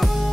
Bye.